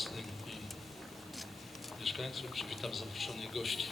własnym i mieszkańców. Przywitam zaproszonych gości.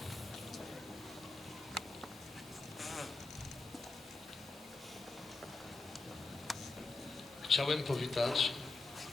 Chciałem powitać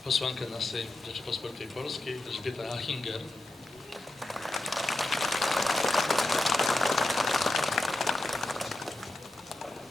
posłankę na Sejm Rzeczypospolitej Polskiej, Elżbietę Achinger.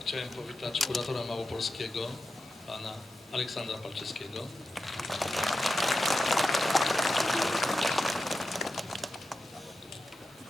Chciałem powitać kuratora małopolskiego, pana Aleksandra Palczyskiego.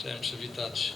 Chciałem przywitać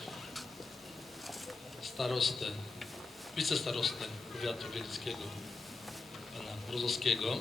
starostę, wicestarostę powiatu wielickiego, pana Brozowskiego.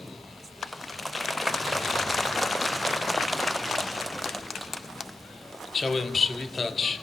Chciałem przywitać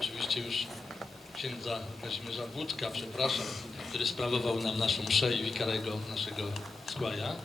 oczywiście już księdza Kazimierza Wódka, przepraszam, który sprawował nam naszą mszę i wikarego naszego skłaja.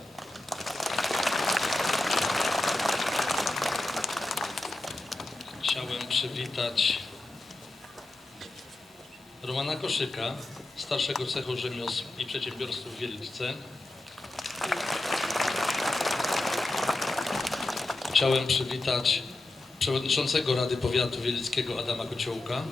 Chciałem przywitać Romana Koszyka, starszego cechu rzemiosł i przedsiębiorstw w Wieliczce. Chciałem przywitać przewodniczącego Rady Powiatu Wielickiego Adama Kociołka.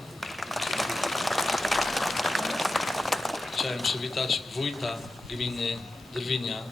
Chciałem przywitać wójta gminy Drwinia,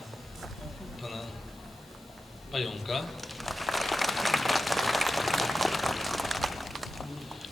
pana Pająka.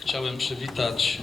Chciałem przywitać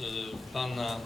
y, pana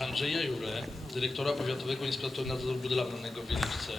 Andrzeja Jurę, dyrektora Powiatowego Inspektora Nadzoru Budowlanego w Wieliczce.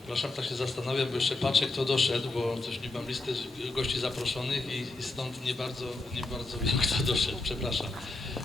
Przepraszam, tak się zastanawiam, bo jeszcze patrzę, kto doszedł, bo też nie mam listy gości zaproszonych i, stąd nie bardzo, nie bardzo wiem, kto doszedł. Przepraszam.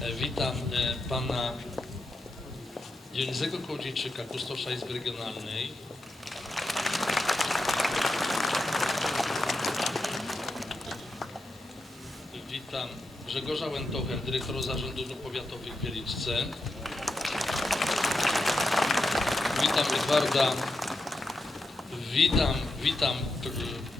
E, Witam e, pana Dionizego Kołodziejczyka, kustosza Izby Regionalnej. Witam Grzegorza Łętochę, dyrektora Zarządu Dróg Powiatowych w Wieliczce. Witam Edwarda. Witam, witam, p-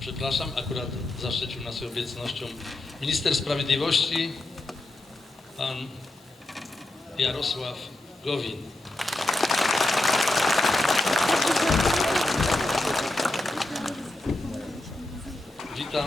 przepraszam, akurat zaszczycił nas obecnością minister sprawiedliwości, pan Jarosław Gowin. Witam.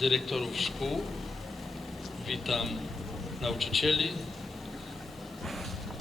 Dyrektorów szkół, witam nauczycieli,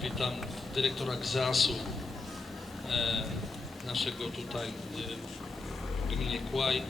witam dyrektora GZAS-u e, naszego tutaj e, w gminie Kłaj.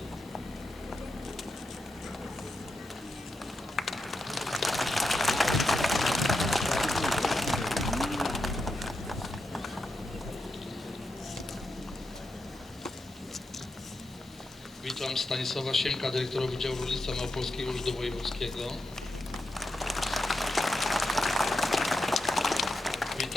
Witam Stanisława Siemka, dyrektora Wydziału Rolnictwa Małopolskiego Urzędu Wojewódzkiego.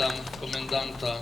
Witam komendanta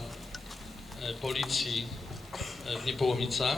e, policji e, w Niepołomicach.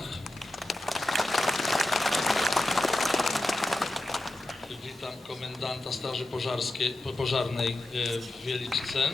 Witam komendanta Straży Pożarskiej, po- Pożarnej e, w Wieliczce.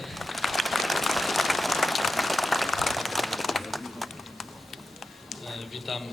Witam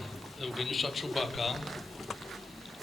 Eugeniusza Czubaka,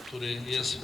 który jest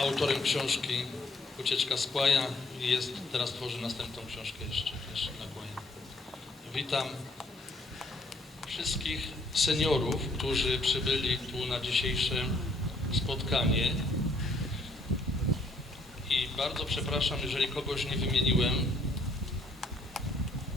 autorem książki Ucieczka z Kłaja i jest, teraz tworzy następną książkę jeszcze, jeszcze na Kłaja. Witam wszystkich seniorów, którzy przybyli tu na dzisiejsze spotkanie i bardzo przepraszam, jeżeli kogoś nie wymieniłem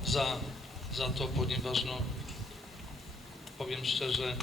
za, za to, ponieważ no, powiem szczerze,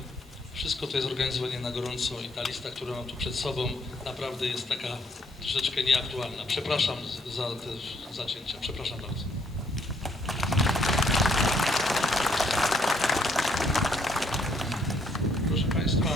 wszystko to jest organizowanie na gorąco i ta lista, którą mam tu przed sobą, naprawdę jest taka troszeczkę nieaktualna. Przepraszam za te zacięcia. Przepraszam bardzo. Proszę Państwa,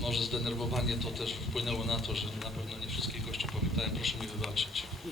może zdenerwowanie to też wpłynęło na to, że na pewno nie wszystkich gości powitałem. Proszę mi wybaczyć. Yy,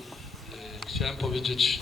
Chciałem powiedzieć,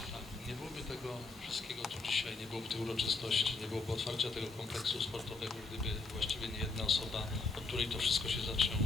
nie byłoby tego wszystkiego dzisiaj, nie byłoby tych uroczystości, nie byłoby otwarcia tego kompleksu sportowego, gdyby właściwie nie jedna osoba, od której to wszystko się zaczęło.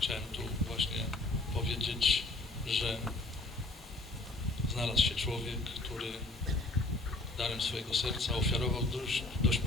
Chciałem tu właśnie powiedzieć, że znalazł się człowiek, który darem swojego serca ofiarował dość, dość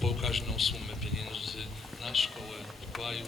pokaźną, sumę pieniędzy na szkołę w Kłaju.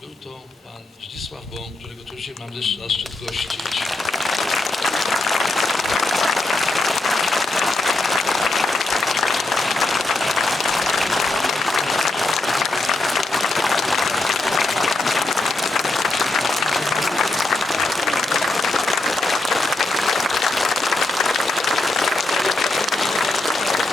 Był to pan Zdzisław Bąk, którego tu dzisiaj mam zaszczyt gościć.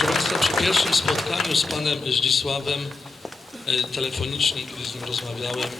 Proszę Państwa, przy pierwszym spotkaniu z Panem Zdzisławem e, telefonicznym, kiedy z nim rozmawiałem,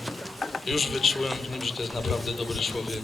już wyczułem w nim, że to jest naprawdę dobry człowiek.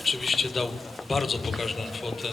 Oczywiście dał bardzo pokaźną kwotę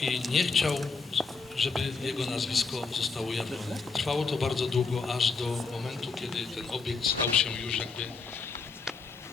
i nie chciał, żeby jego nazwisko zostało ujawnione. Trwało to bardzo długo, aż do momentu, kiedy ten obiekt stał się już jakby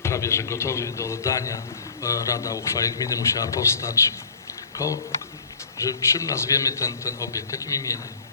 prawie że gotowy do oddania. E, Rada uchwały gminy musiała powstać. Ko- że czym nazwiemy ten, ten obiekt, jakim imieniem.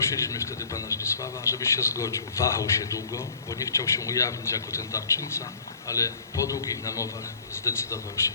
Prosiliśmy wtedy pana Zdzisława, żeby się zgodził. Wahał się długo, bo nie chciał się ujawnić jako ten darczyńca, ale po długich namowach zdecydował się.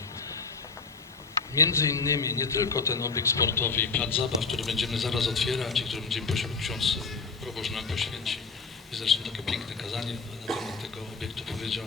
Między innymi nie tylko ten obiekt sportowy i plac zabaw, który będziemy zaraz otwierać i który będziemy ksiądz proboszcz nam poświęci i zresztą takie piękne kazanie na temat tego obiektu powiedział.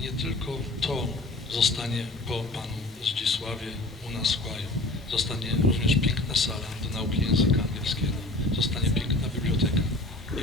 Nie tylko to zostanie po panu Zdzisławie u nas w Kłaju. Zostanie również piękna sala do nauki języka angielskiego. Zostanie piękna biblioteka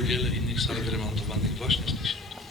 i wiele innych sal wyremontowanych właśnie z tych środków.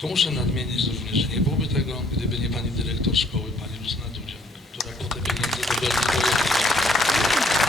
Tu muszę nadmienić również, że nie byłoby tego, gdyby nie pani dyrektor szkoły, pani Lucyna Dudziak, która po te pieniądze do pojechała.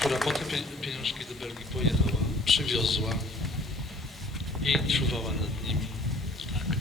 która po te pie- pieniążki do Belgii pojechała, przywiozła i czuwała nad nimi. Tak.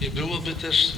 Nie byłoby też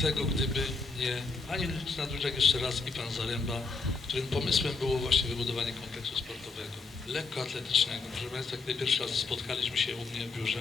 tego, gdyby nie ani Dudziak jeszcze raz i pan Zaręba, którym pomysłem było właśnie wybudowanie kompleksu sportowego, lekkoatletycznego. Proszę Państwa, kiedy pierwszy raz spotkaliśmy się u mnie w biurze,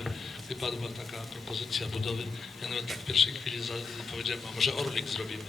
wypadła taka propozycja budowy. Ja nawet tak w pierwszej chwili powiedziałem, a może Orlik zrobimy,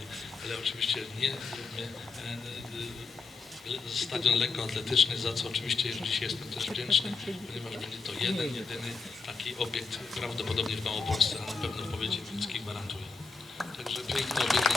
ale oczywiście nie zróbmy. Stadion lekkoatletyczny, za co oczywiście dzisiaj jestem też wdzięczny, ponieważ będzie to jeden, jedyny taki obiekt prawdopodobnie w Małopolsce, a na pewno w powiecie wiejskim gwarantuję. Także piękny obiekt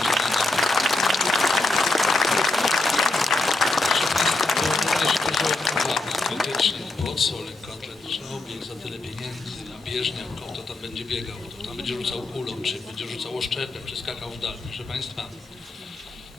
krytycznych, po co lekkoatletyczny obiekt za tyle pieniędzy, a bieżnia, kto tam będzie biegał, kto tam będzie rzucał kulą, czy będzie rzucał oszczepem, czy skakał w dal. Proszę Państwa,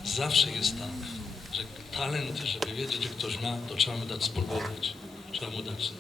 zawsze jest tak, talent, żeby wiedzieć, że ktoś ma, to trzeba mu dać spróbować. Trzeba mu dać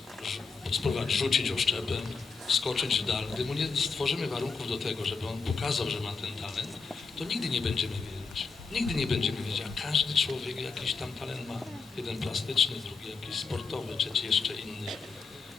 spróbować rzucić oszczepem, skoczyć w dal. Gdy mu nie stworzymy warunków do tego, żeby on pokazał, że ma ten talent, to nigdy nie będziemy wiedzieć. Nigdy nie będziemy wiedzieć, a każdy człowiek jakiś tam talent ma. Jeden plastyczny, drugi jakiś sportowy, trzeci jeszcze inny.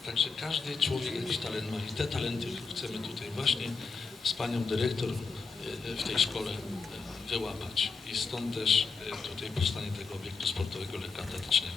Także każdy człowiek jakiś talent ma i te talenty chcemy tutaj właśnie z panią dyrektor e, e, w tej szkole e, wyłapać. I stąd też e, tutaj powstanie tego obiektu sportowego lekkoatletycznego.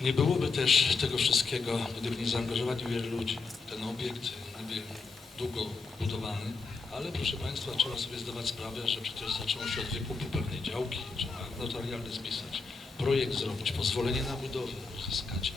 Nie byłoby też tego wszystkiego, gdyby nie zaangażować wielu ludzi. Ten obiekt niby długo budowany, ale proszę Państwa, trzeba sobie zdawać sprawę, że przecież zaczęło się od wykupu pewnej działki, trzeba notarialny spisać, projekt zrobić, pozwolenie na budowę uzyskać,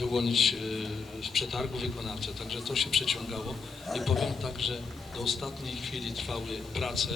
wyłonić yy, w przetargu wykonawcę, także to się przeciągało. I powiem tak, że do ostatniej chwili trwały prace,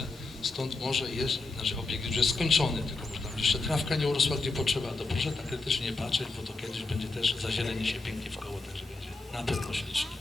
stąd może jest, znaczy obiekt już jest skończony, tylko że tam jeszcze trawka nie urosła gdzie potrzeba, to proszę tak krytycznie nie patrzeć, bo to kiedyś będzie też zazieleni się pięknie w koło, także będzie na pewno ślicznie.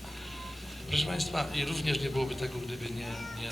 Proszę Państwa, i również nie byłoby tego, gdyby nie, nie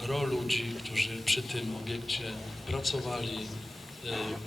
gro ludzi, którzy przy tym obiekcie pracowali, e,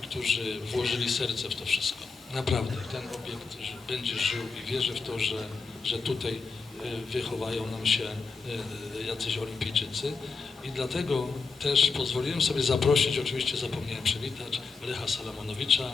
którzy włożyli serce w to wszystko. Naprawdę, ten obiekt będzie żył i wierzę w to, że, że tutaj e, wychowają nam się e, jacyś olimpijczycy. I dlatego też pozwoliłem sobie zaprosić, oczywiście zapomniałem przywitać, Lecha Salamonowicza,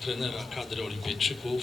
trenera kadry olimpijczyków,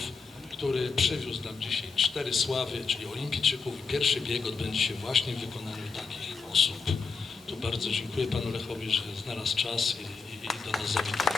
który przywiózł nam dzisiaj cztery sławy, czyli olimpijczyków i pierwszy bieg odbędzie się właśnie w wykonaniu takich osób. Tu bardzo dziękuję panu Lechowi, że znalazł czas i, i, do nas zawitał.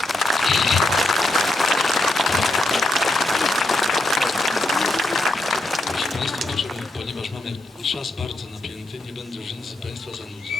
Proszę Państwa, ponieważ mamy czas bardzo napięty, nie będę już nic Państwa zanudzał.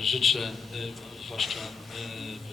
Życzę e, zwłaszcza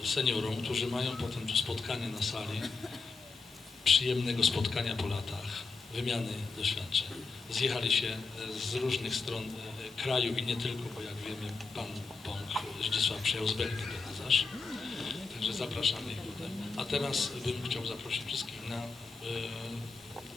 e, seniorom, którzy mają potem spotkanie na sali, przyjemnego spotkania po latach, wymiany doświadczeń. Zjechali się e, z różnych stron kraju i nie tylko, bo jak wiemy, Pan Bąk Zdzisław przyjechał z Belgii do nas. Także zapraszamy ich tutaj. A teraz bym chciał zaprosić wszystkich na, e,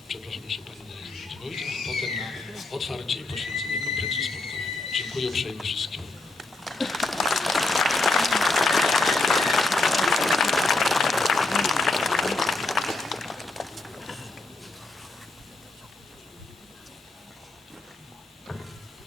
przepraszam jeszcze Pani Dyrektor potem na otwarcie i poświęcenie kompleksu sportowego. Dziękuję uprzejmie wszystkim.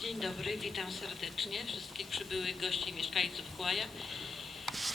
Dzień dobry, witam serdecznie wszystkich przybyłych gości i mieszkańców Kłaja.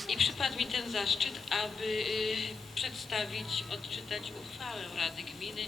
I przypadł mi ten zaszczyt, aby y, przedstawić, odczytać uchwałę Rady Gminy,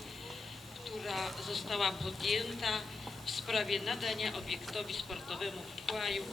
która została podjęta w sprawie nadania obiektowi sportowemu w Kłaju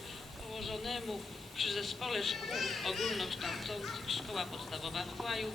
położonemu przy Zespole Szkół Ogólnokształcących Szkoła Podstawowa w Kłaju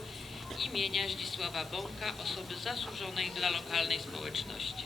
imienia Zdzisława Bąka, osoby zasłużonej dla lokalnej społeczności.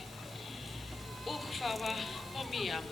Uchwała, pomijam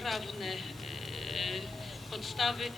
prawne e, podstawy,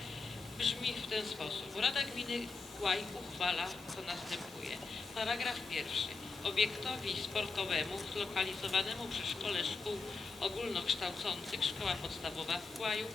brzmi w ten sposób. Rada Gminy Kłaj uchwala, co następuje. Paragraf pierwszy. Obiektowi sportowemu zlokalizowanemu przy Szkole Szkół Ogólnokształcących Szkoła Podstawowa w Kłaju,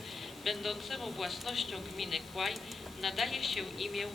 będącemu własnością gminy Kłaj, nadaje się imię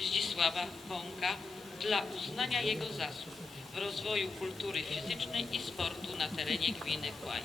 Zdzisława Bąka dla uznania jego zasług w rozwoju kultury fizycznej i sportu na terenie gminy Kłaj.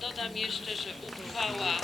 Dodam jeszcze, że uchwała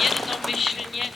jednomyślnie,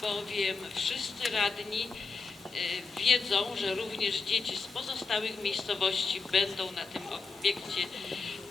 bowiem wszyscy radni e, wiedzą, że również dzieci z pozostałych miejscowości będą na tym obiekcie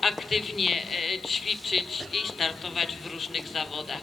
aktywnie e, ćwiczyć i startować w różnych zawodach.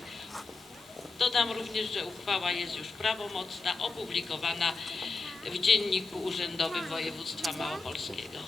Dodam również, że uchwała jest już prawomocna, opublikowana w Dzienniku Urzędowym Województwa Małopolskiego.